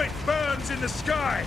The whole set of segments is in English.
comet burns in the sky!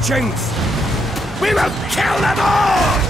teachings! We will kill them all!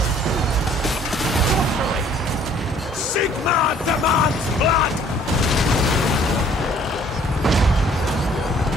Sigmar demands blood!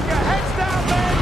Your heads down, men!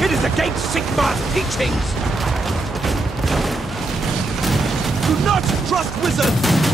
They're! It is against Sigmar's teachings! Do not trust wizards!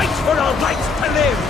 Fight for our right to live!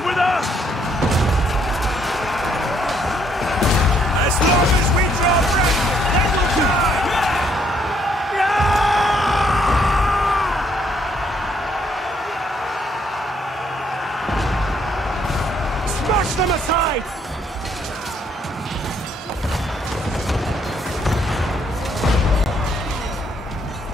with us!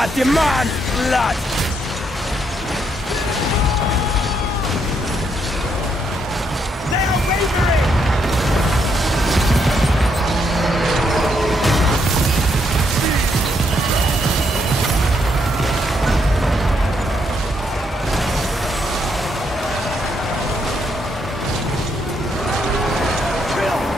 I demand blood!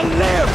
to live!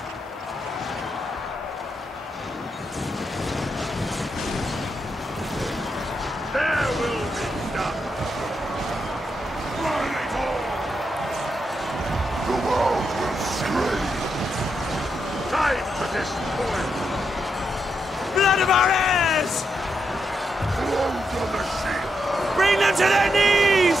Bring them to their knees!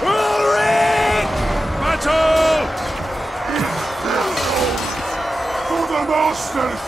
Ulric! Battle! For the masters!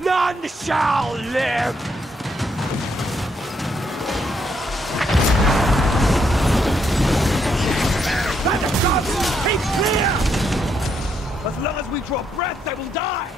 None shall live! long as we draw breath, they will die!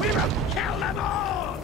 We will kill them all!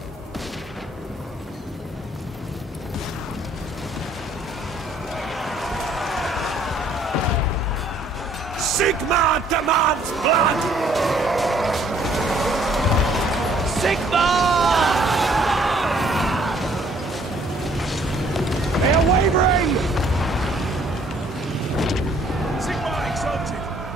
Sigmar demands blood! Sigmar!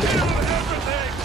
Kill everything!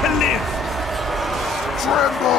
to live. Tremble!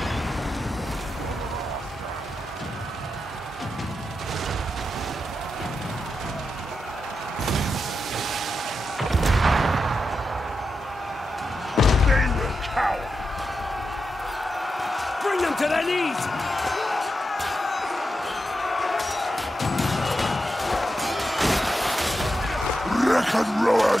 can ruin.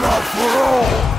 Love for all.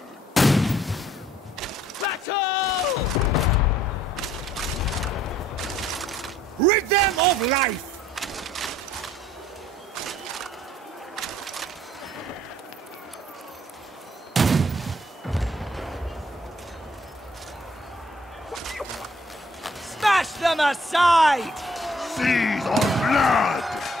seas of blood!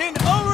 In Ulric's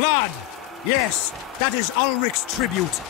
Blood! Yes, that is Ulric's tribute.